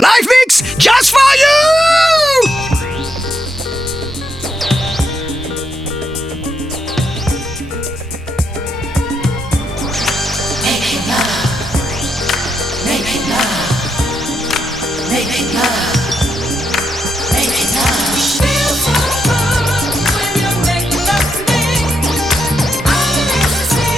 Live mix just for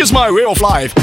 is my way of life.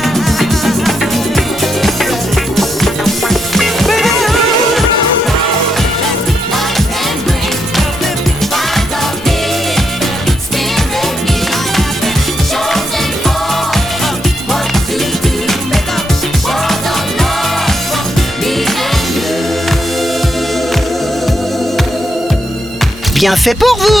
Bien fait pour vous.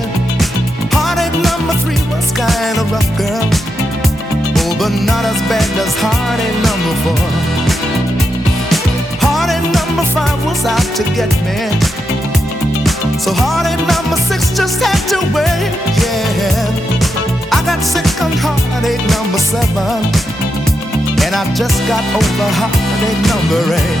just got over heartache number eight.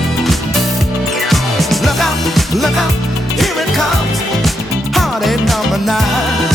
Look out, look out, here it comes, heartache number nine.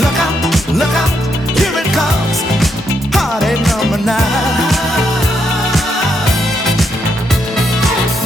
Look out, look out, here it comes, heartache number nine.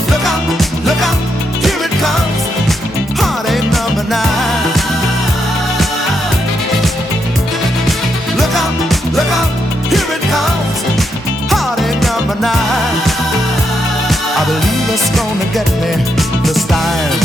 Look out, look out, here it comes, heartache number nine. Look out, here it comes. Party number nine. I believe it's gonna get me this time.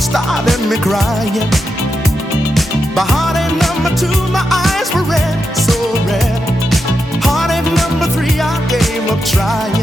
started me crying. But number two, my eyes. trying.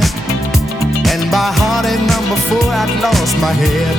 And by heartache number four, I'd lost my head.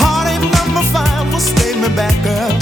Heartache number five was staying me back up.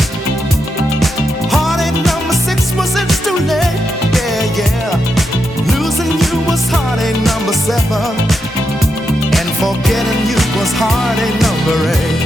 Heartache number six was it's too late. Yeah, yeah. Losing you was heartache number seven. And forgetting you was heartache number eight.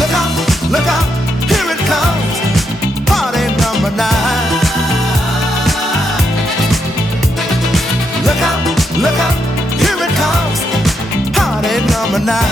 Look out, look out, here it comes. Heartache number nine. Look out, look out, here it comes. Heartache number nine.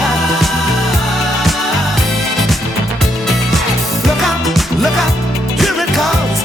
Look out, look out, here it comes.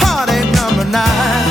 Heartache number nine.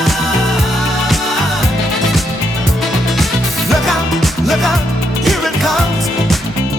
Look out, look out, here it comes.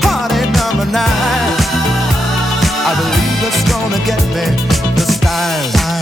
Heartache number nine. I believe it's gonna get me the style.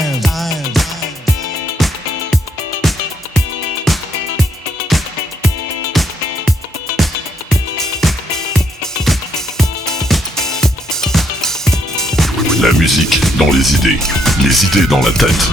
dans les idées, les idées dans la tête,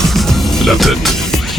la tête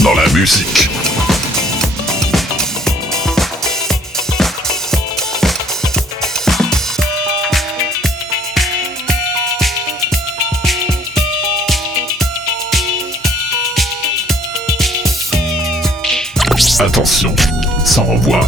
dans la musique. Attention, ça renvoie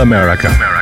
America.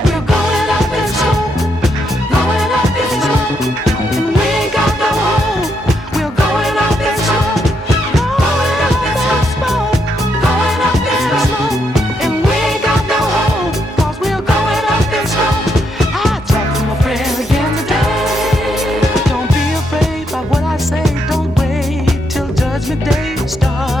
Going up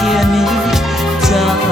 hear me, dark,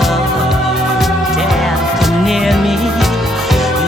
down, come near me,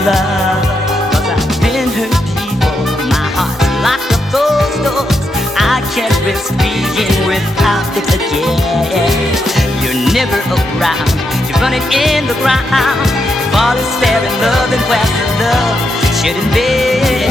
love. Cause I've been hurt people, my heart's locked up those doors. I can't risk being without it again. You're never around, you're running in the ground. Fall is staring, loving, where's the love? Shouldn't be.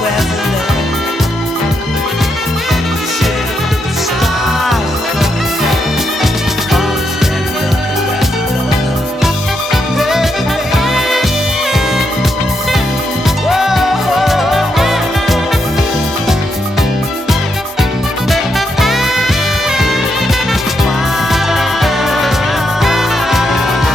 Love,